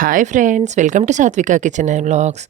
Hi friends welcome to Satvika kitchen and blogs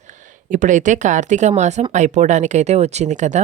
ఇప్పుడైతే కార్తీక మాసం అయిపోవడానికైతే వచ్చింది కదా.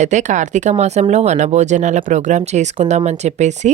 అయితే కార్తీక మాసంలో వనభోజనాల ప్రోగ్రాం చేసుకుందామని చెప్పేసి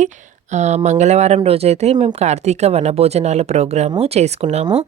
మంగళవారం రోజైతే మేము కార్తీక వనభోజనాల ప్రోగ్రాము చేసుకున్నాము.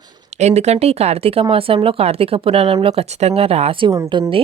ఎందుకంటే ఈ కార్తీక మాసంలో కార్తీక పురాణంలో ఖచ్చితంగా రాసి ఉంటుంది.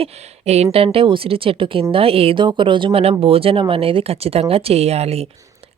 ఏంటంటే ఉసిరి చెట్టు కింద ఏదో ఒక రోజు మనం భోజనం అనేది ఖచ్చితంగా చేయాలి.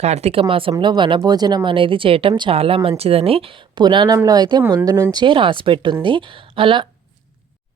కార్తీక మాసంలో వనభోజనం అనేది చేయటం చాలా మంచిదని పురాణంలో అయితే ముందు నుంచే రాసిపెట్టుంది. అలా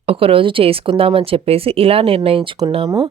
ఒకరోజు చేసుకుందామని చెప్పేసి ఇలా నిర్ణయించుకున్నాము.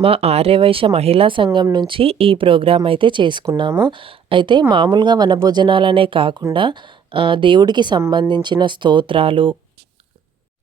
మా ఆర్యవైశ్య మహిళా సంఘం నుంచి ఈ ప్రోగ్రాం అయితే చేసుకున్నాము. అయితే మామూలుగా వనభోజనాలనే కాకుండా దేవుడికి సంబంధించిన స్తోత్రాలు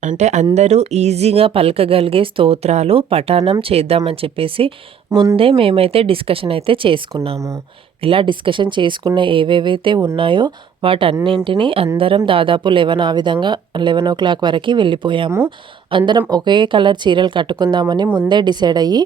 అంటే అందరూ ఈజీగా పలకగలిగే స్తోత్రాలు పఠానం చేద్దామని చెప్పేసి ముందే మేమైతే డిస్కషన్ అయితే చేసుకున్నాము. ఇలా డిస్కషన్ చేసుకున్న ఏవేవైతే ఉన్నాయో వాటన్నింటినీ అందరం దాదాపు లెవెన్ ఆ విధంగా లెవెన్ ఓ క్లాక్ వరకు వెళ్ళిపోయాము అందరం ఒకే కలర్ చీరలు కట్టుకుందామని ముందే డిసైడ్ అయ్యి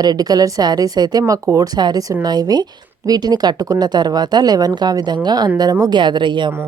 రెడ్ కలర్ శారీస్ అయితే మా కోడ్ శారీస్ ఉన్నాయి ఇవి. వీటిని కట్టుకున్న తర్వాత లెవెన్కి ఆ విధంగా అందరము గ్యాదర్ అయ్యాము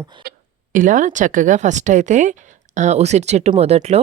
ఇలా చక్కగా ఫస్ట్ అయితే ఉసిరి చెట్టు మొదట్లో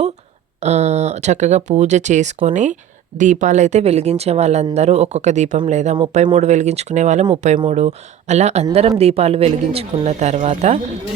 చక్కగా పూజ చేసుకొని దీపాలు అయితే వెలిగించే వాళ్ళందరూ ఒక్కొక్క దీపం లేదా ముప్పై మూడు వెలిగించుకునే వాళ్ళు ముప్పై మూడు. అలా అందరం దీపాలు వెలిగించుకున్న తర్వాత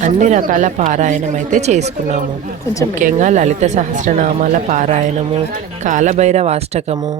అన్ని రకాల పారాయణం అయితే చేసుకున్నాము. ముఖ్యంగా లలిత సహస్రనామాల పారాయణము కాలభైరవాష్టకము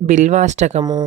బిల్వాష్టకము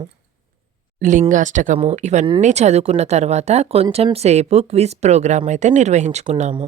లింగాష్టకము ఇవన్నీ చదువుకున్న తర్వాత కొంచెం సేపు క్విజ్ ప్రోగ్రాం అయితే నిర్వహించుకున్నాము.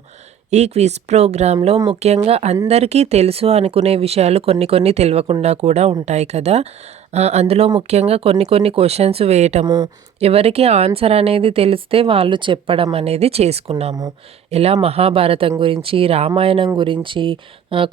ఈ క్విజ్ ప్రోగ్రాంలో ముఖ్యంగా అందరికీ తెలుసు అనుకునే విషయాలు కొన్ని కొన్ని తెలియకుండా కూడా ఉంటాయి కదా. అందులో ముఖ్యంగా కొన్ని కొన్ని క్వశ్చన్స్ వేయటము ఎవరికి ఆన్సర్ అనేది తెలిస్తే వాళ్ళు చెప్పడం అనేది చేసుకున్నాము. ఇలా మహాభారతం గురించి రామాయణం గురించి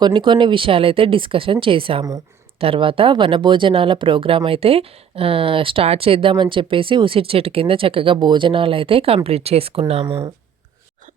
కొన్ని కొన్ని విషయాలైతే డిస్కషన్ చేశాము. తర్వాత వనభోజనాల ప్రోగ్రాం అయితే స్టార్ట్ చేద్దామని చెప్పేసి ఉసిరి చెట్టు కింద చక్కగా భోజనాలు అయితే కంప్లీట్ చేసుకున్నాము.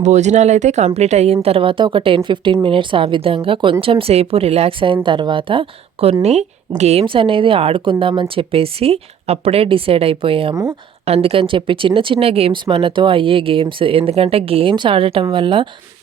భోజనాలు అయితే కంప్లీట్ అయిన తర్వాత ఒక టెన్ ఫిఫ్టీన్ మినిట్స్ ఆ విధంగా కొంచెం సేపు రిలాక్స్ అయిన తర్వాత కొన్ని గేమ్స్ అనేది ఆడుకుందామని చెప్పేసి అప్పుడే డిసైడ్ అయిపోయాము. అందుకని చెప్పి చిన్న చిన్న గేమ్స్ మనతో అయ్యే గేమ్స్. ఎందుకంటే గేమ్స్ ఆడటం వల్ల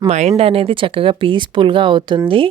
మైండ్ అనేది చక్కగా పీస్ఫుల్గా అవుతుంది.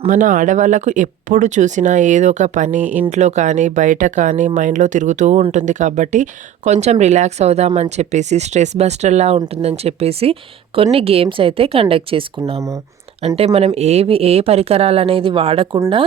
మన ఆడవాళ్ళకు ఎప్పుడు చూసినా ఏదో ఒక పని ఇంట్లో కానీ బయట కానీ మైండ్లో తిరుగుతూ ఉంటుంది కాబట్టి కొంచెం రిలాక్స్ అవుదామని చెప్పేసి స్ట్రెస్ బస్టర్లా ఉంటుందని చెప్పేసి కొన్ని గేమ్స్ అయితే కండక్ట్ చేసుకున్నాము. అంటే మనం ఏవి ఏ పరికరాలు అనేది వాడకుండా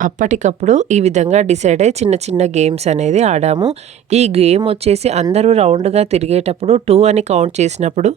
అప్పటికప్పుడు ఈ విధంగా డిసైడ్ అయ్యి చిన్న చిన్న గేమ్స్ అనేది ఆడాము. ఈ గేమ్ వచ్చేసి అందరూ రౌండ్గా తిరిగేటప్పుడు టూ అని కౌంట్ చేసినప్పుడు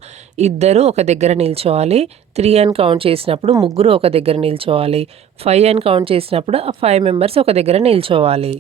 ఇద్దరు ఒక దగ్గర నిల్చోవాలి త్రీ అని కౌంట్ చేసినప్పుడు ముగ్గురు ఒక దగ్గర నిల్చోవాలి ఫైవ్ అని కౌంట్ చేసినప్పుడు ఆ ఫైవ్ మెంబర్స్ ఒక దగ్గర నిల్చోవాలి.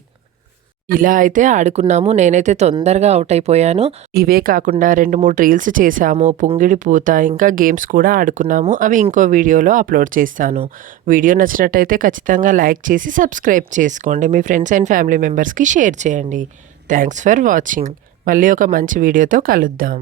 ఇలా అయితే ఆడుకున్నాము. నేనైతే తొందరగా అవుట్ అయిపోయాను. ఇవే కాకుండా రెండు మూడు రీల్స్ చేశాము. పుంగిడి పూత ఇంకా గేమ్స్ కూడా ఆడుకున్నాము. అవి ఇంకో వీడియోలో అప్లోడ్ చేస్తాను. వీడియో నచ్చినట్టయితే ఖచ్చితంగా లైక్ చేసి సబ్స్క్రైబ్ చేసుకోండి. మీ ఫ్రెండ్స్ అండ్ ఫ్యామిలీ మెంబర్స్కి షేర్ చేయండి. థ్యాంక్స్ ఫర్ వాచింగ్ మళ్ళీ ఒక మంచి వీడియోతో కలుద్దాం.